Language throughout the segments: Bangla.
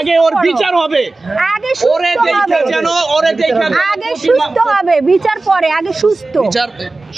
আগে ওর বিচার হবে আগে ওরে সুস্থ দেখে হবে যেন ওরে দেখে আগে সুস্থ হবে বিচার পরে আগে সুস্থ বিচার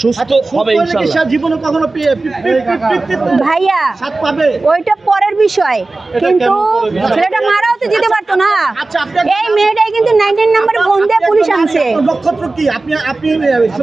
সুস্থ হবে ইনশাআল্লাহ জীবনে কখনো ভাইয়া স্বাদ পাবে ওইটা পরের বিষয় কিন্তু ছেলেটা মারাও তো যেতে পারতো না আচ্ছা, এই মেয়েটাই কিন্তু নাইনটিন নাম্বারে ফোন দিয়ে পুলিশ আনছে নক্ষত্র কি আপনি আপনি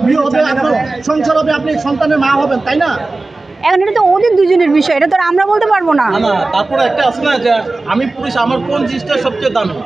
বিয়ে হবে আপনার সংসার হবে আপনি সন্তানের মা হবেন তাই না এখন এটা তো ওদের দুজনের বিষয় এটা তো আর আমরা বলতে পারব না। না তারপরে একটা আছে না যে আমি পুরুষ আমার কোন জিনিসটা সবচেয়ে দামি?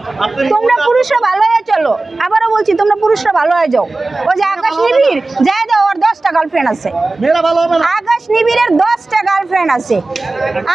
তোমরা পুরুষরা ভালো হয়ে চলো। আবারও বলছি তোমরা পুরুষরা ভালো হয়ে যাও। ওই যে আকাশ নিবিড়? যাই দাও ওর দশটা গার্লফ্রেন্ড আছে। মেয়েরা ভালো হবে না? আকাশ নিবিড়ের দশটা গার্লফ্রেন্ড আছে।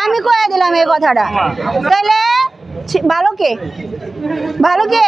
আমি কয়ে দিলাম এই কথাটা। তাহলে ভালো কে ভালো কে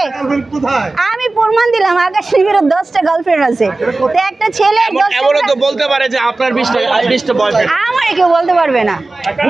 আমি প্রমাণ দিলাম আকাশ নিবিড়ের দশটা গার্লফ্রেন্ড আছে। তো একটা ছেলে এমন এমনও তো বলতে পারে যে আপনার বিশটা বিশটা বয়ফ্রেন্ড আমার কেউ বলতে পারবে না।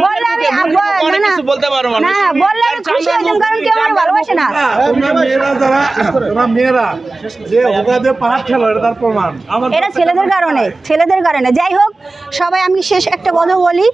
বললে আমি না অনেক না বলতে পারো না না, বললে আমি খুশি হইতাম কারণ কেউ আমার ভালোবাসে না। তোমরা মেয়েরা যারা তোমরা মেয়েরা যে ওগাদে পাহাড় খেলো এটা তার প্রমাণ। এটা ছেলেদের কারণে ছেলেদের কারণে। যাই হোক সবাই আমি শেষ একটা কথা বলি।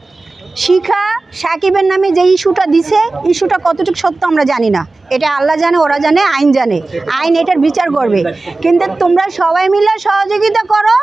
শিখা সাকিবের নামে যে ইস্যুটা দিছে ইস্যুটা কতটুকু সত্য আমরা জানি না। এটা আল্লাহ জানে ওরা জানে আইন জানে। আইন এটার বিচার করবে। কিন্তু তোমরা সবাই মিলে সহযোগিতা করো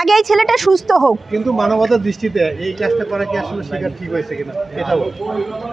আগে এই ছেলেটা সুস্থ হোক। কিন্তু মানবতার দৃষ্টিতে এই কাজটা করা কি আসলে শিকার ঠিক হয়েছে কিনা?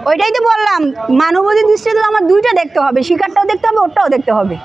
ওইটাই তো বললাম মানবতার দৃষ্টিতে তো আমার দুইটা দেখতে হবে শিকারটাও দেখতে হবে ওটাও দেখতে হবে।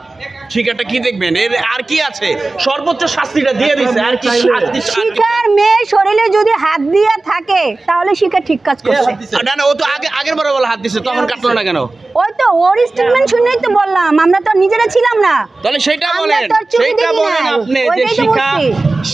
শিকারটা কি দেখবেন? এর আর কি আছে? সর্বোচ্চ শাস্তিটা দিয়ে দিছে। আর কি শাস্তি শিকার মেয়ের শরীরে যদি হাত দিয়ে থাকে তাহলে শিকার ঠিক কাজ করছে। না না ও তো আগে আগের বারে বলে হাত দিছে তখন কাটলো না কেন? ওই তো ওর স্টেটমেন্ট শুনেই তো বললাম আমরা তো নিজেরা ছিলাম না। তাহলে সেটা বলেন সেটা বলেন আপনি যে শিখা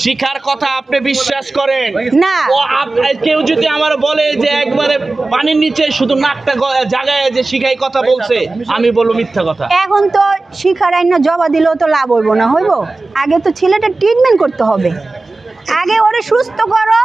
শিখার কথা আপনি বিশ্বাস করেন। না। ও কেউ যদি আমার বলে যে একবারে পানির নিচে শুধু নাকটা জাগায় যে শিখাই কথা বলছে আমি বলব মিথ্যা কথা। এখন তো শিখার আইন জবা দিলেও তো লাভ হইব না হইব? আগে তো ছেলেটা ট্রিটমেন্ট করতে হবে। আগে ওরে সুস্থ করো।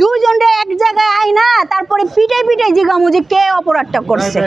দুজনরে এক জায়গায় আই না তারপরে পিটাই পিটাই জিগামু যে কে অপরাধটা করছে।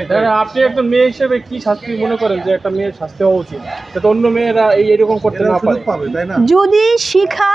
আপনি একজন মেয়ে হিসেবে কি শাস্তি মনে করেন যে একটা মেয়ের শাস্তি হওয়া উচিত? যাতে অন্য মেয়েরা এই এরকম করতে না পারে। তাই না যদি শিখা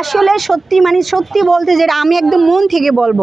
আসলে সত্যি মানে সত্যি বলতে যেটা আমি একদম মন থেকে বলব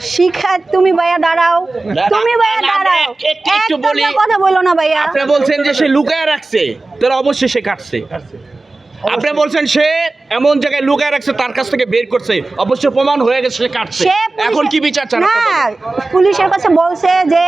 শিখা তুমি ভাইয়া দাঁড়াও। তুমি ভাইয়া দাঁড়াও। একটু- একটু বলি। কথা বলো না ভাইয়া। আপনি বলছেন যে সে লুকায় রাখছে তাহলে অবশ্যই সে কাটছে। আপনি বলছেন সে এমন জায়গায় লুকায় রাখছে তার কাছ থেকে বের করছে। অবশ্যই প্রমাণ হয়ে গেছে সে কাটছে। এখন কি বিচার চান না পুলিশের কাছে বলছে যে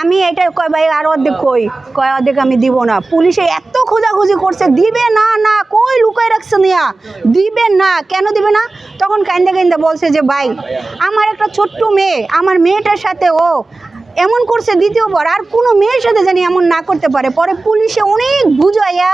আমি এটা কয় ভাই আর অর্ধেক কই? কয় অর্ধেক আমি দিব না। পুলিশে এত খোঁজাখুঁজি করছে দিবে না না কই লুকাই রাখছে নিয়া দিবে না কেন দিবে না? তখন কান্দে কান্দে বলছে যে ভাই আমার একটা ছোট্ট মেয়ে আমার মেয়েটার সাথে ও এমন করছে দ্বিতীয়বার আর কোনো মেয়ের সাথে জানি এমন না করতে পারে। পরে পুলিশে অনেক বুঝাইয়া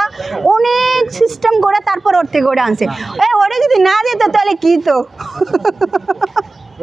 অনেক সিস্টেম করে তারপর ওর থেকে ওটা আনছে। এ ওটা যদি না দিত তাহলে কি তো?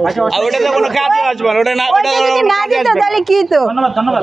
আর ওটাতে কোনো কাজে আসবে না ওটা না ওটা ওটা যদি না দিত তাহলে কি তো? ধন্যবাদ ধন্যবাদ।